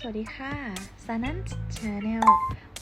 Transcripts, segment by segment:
สวัสดีค่ะซานันชาแนล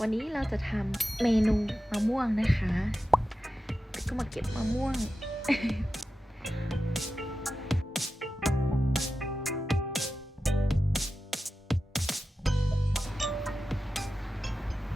วันนี้เราจะทำเมนูมะม่วงนะคะ ก็มาเก็บมะม่วง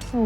โอ้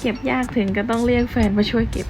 เก็บยากถึงก็ต้องเรียกแฟนมาช่วยเก็บ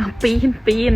เอาปีนปีน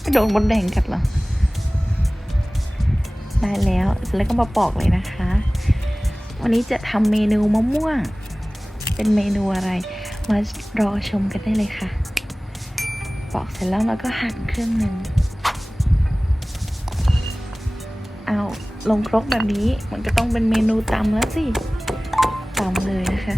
ไปโดนมดแดงกัดเหรอ ได้แล้วเสร็จแล้วก็มาปอกเลยนะคะ วันนี้จะทำเมนูมะม่วง เป็นเมนูอะไร มารอชมกันได้เลยค่ะ ปอกเสร็จแล้วเราก็หั่นครึ่งหนึ่งเอาลงครกแบบนี้มันก็ต้องเป็นเมนูตำแล้วสิตำเลยนะคะ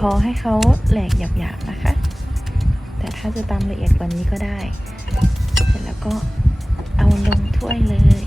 พอให้เขาแหลกหยาบๆนะคะ แต่ถ้าจะตำละเอียดกว่านี้ก็ได้ เสร็จแล้วก็เอาลงถ้วยเลย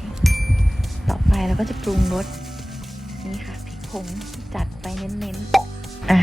ต่อไปเราก็จะปรุงรสนี่ค่ะพริกผงจัดไปเน้นๆอ่า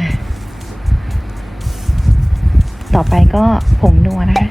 ต่อไปก็ผงนัวนะคะ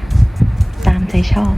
ตามใจชอบ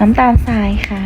น้ำตาลทรายค่ะ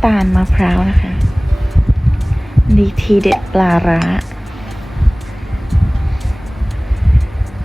ำตาลมะพร้าวนะคะดีทีเด็ดปลาร้า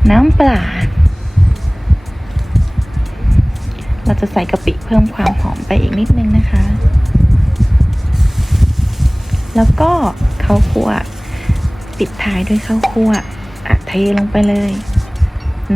น้ำปลา เราจะใส่กะปิเพิ่มความหอมไปอีกนิดนึงนะคะ แล้วก็ข้าวคั่วปิดท้ายด้วยข้าวคั่วอะเทลงไปเลย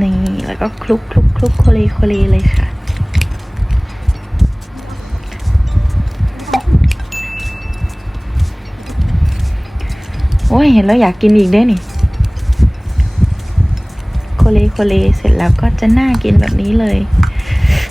นี่ แล้วก็คลุกคลุกคลุกโคเลโคเลเลยค่ะ โอ้ยเห็นแล้วอยากกินอีกได้นี่โคเลโคเลเสร็จแล้วก็จะน่ากินแบบนี้เลย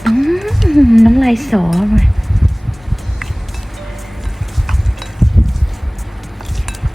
อืมน้ำลายสอมา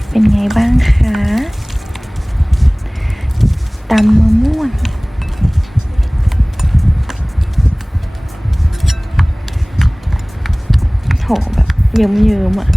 เป็นไงบ้างคะตำมะม่วงโถแบบเยิ้มๆอะ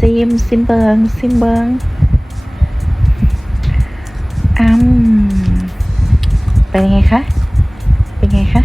ซิมซิมเบิงซิมเบิงอืมเป็นยังไงคะ เป็นไงคะ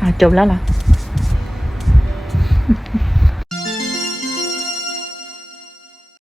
อ่าจบแล้วเหรอ